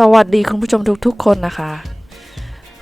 สวัสดีคุณผู้ชมทุกๆ คนนะคะ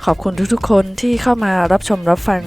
ขอบคุณทุกๆ คนที่เข้ามารับชมรับฟัง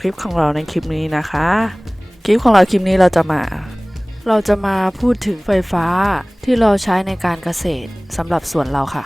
คลิปของเราในคลิปนี้นะคะ คลิปของเราคลิปนี้เราจะมา เราจะมาพูดถึงไฟฟ้าที่เราใช้ในการเกษตรสำหรับสวนเราค่ะ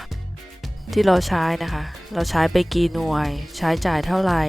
ที่เราใช้นะคะ เราใช้ไปกี่หน่วย ใช้จ่ายเท่าไหร่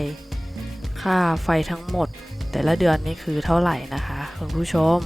ค่าไฟทั้งหมด แต่ละเดือนนี่คือเท่าไหร่นะคะคุณผู้ชม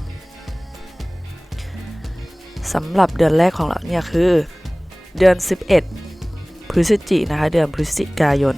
สำหรับเดือนแรกของเราเนี่ยคือ เดือน 11 พฤศจินะคะ เดือนพฤศจิกายน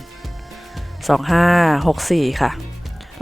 2564 ค่ะ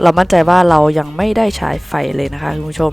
เรามั่นใจว่าเรายังไม่ได้ใช้ไฟเลยนะคะคุณผู้ชม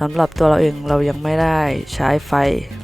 สำหรับตัวเราเองเรายังไม่ได้ใช้ไฟ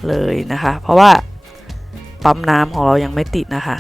เลยนะคะ เพราะว่าปั๊มน้ำของเรายังไม่ติดนะคะ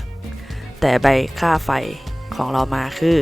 แต่ใบค่าไฟของเรามาคือ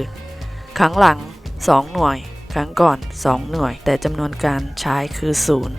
ครั้งหลัง 2 หน่วย ครั้งก่อน 2 หน่วย แต่จำนวนการใช้คือศูนย์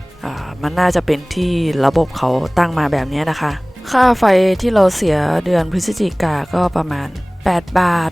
มันน่าจะเป็นที่ระบบเขาตั้งมาแบบนี้นะคะ ค่าไฟที่เราเสียเดือนพฤศจิกาก็ประมาณ 8 บาท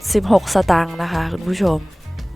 76 สตางค์นะคะคุณผู้ชม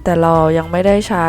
แต่เรายังไม่ได้ใช้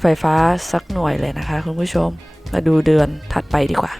ไฟฟ้าสักหน่วยเลยนะคะคุณผู้ชม มาดูเดือนถัดไปดีกว่า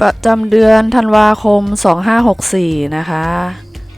ประจำเดือนธันวาคม 2564 นะคะ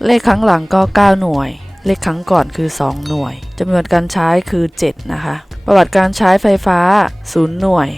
เลขครั้งหลังก็ 9 หน่วย เลขครั้งก่อนคือ 2 หน่วยจำนวนการใช้คือ 7 นะคะ ประวัติการใช้ไฟฟ้า 0 หน่วย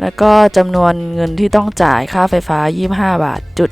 แล้วก็จำนวนเงินที่ต้องจ่ายค่าไฟฟ้า 25 บาทจุด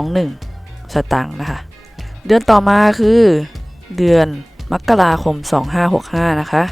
21 สตางค์นะคะ เดือนต่อมาคือ เดือนมกราคม 2565 นะคะ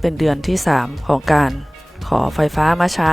เป็นเดือนที่ 3 ของการขอไฟฟ้ามาใช้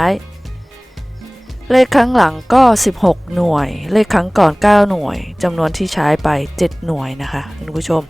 เลขครั้งหลังก็ 16 หน่วย เลขครั้งก่อน 9 หน่วยจำนวนที่ใช้ไป 7 หน่วยนะคะคุณผู้ชม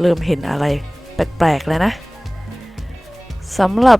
เริ่มเห็นอะไรแปลกๆแล้วนะสำหรับ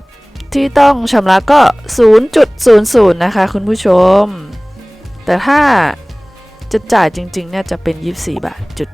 ที่ต้องชำระก็ 0.00 นะคะ คุณผู้ชม แต่ถ้าจะจ่ายจริงๆเนี่ยจะเป็น 24 บาทจุด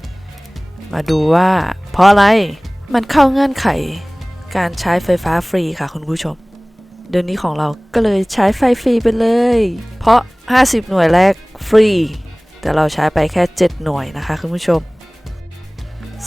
73 มาดูว่าเพราะอะไรมันเข้าเงื่อนไขการใช้ไฟฟ้าฟรีค่ะคุณผู้ชม เดือนนี้ของเราก็เลยใช้ไฟฟรีไปเลย เพราะ 50 หน่วยแรกฟรี แต่เราใช้ไปแค่ 7 หน่วยนะคะคุณผู้ชม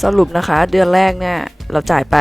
สรุปนะคะเดือนแรกเนี่ยเราจ่ายไป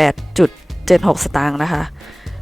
8.76 สตางค์นะคะ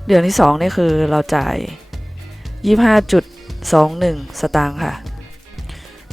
เดือนที่ 2 นี่คือเราจ่าย 25.21 สตางค์ค่ะ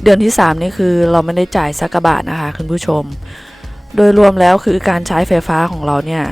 เดือนที่ 3 นี่คือเราไม่ได้จ่ายสักกะบาทนะคะคุณผู้ชม โดยรวมแล้วคือการใช้ไฟฟ้าของเราเนี่ย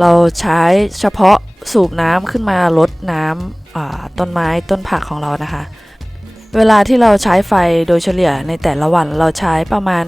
เราใช้เฉพาะสูบน้ำขึ้นมาลดน้ำอ่าต้นไม้ต้นผักของเรานะคะ เวลาที่เราใช้ไฟโดยเฉลี่ยในแต่ละวันเราใช้ประมาณ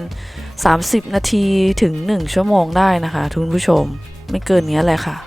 30 นาทีถึง 1 ชั่วโมงได้นะคะทุกผู้ชมไม่เกินนี้เลยค่ะ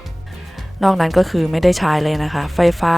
นอกนั้นก็คือไม่ได้ใช้เลยนะคะ ไฟฟ้า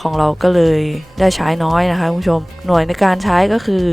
ของเราก็เลยได้ใช้น้อยนะคะคุณผู้ชม หน่วยในการใช้ก็คือ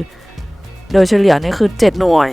โดยเฉลี่ยนี่คือ 7 หน่วย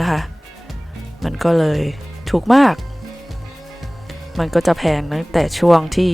นะคะ มันก็เลยถูกมาก มันก็จะแพงตั้งแต่ช่วงที่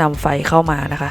นำไฟเข้ามานะคะ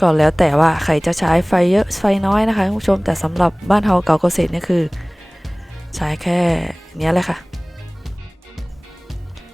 ก็แล้วแต่ว่าใครจะใช้ไฟเยอะไฟน้อยนะคะคุณผู้ชมแต่สำหรับบ้านเฮาเก่าเกษตรนี่คือ ใช้แค่เนี้ยเลยค่ะ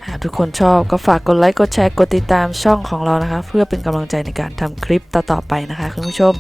หากทุกคนชอบก็ฝากกดไลค์กดแชร์กดติดตามช่องของเรานะคะ เพื่อเป็นกำลังใจในการทำคลิปต่อๆไปนะคะคุณผู้ชม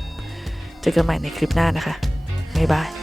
เจอกันใหม่ในคลิปหน้านะคะบ๊ายบาย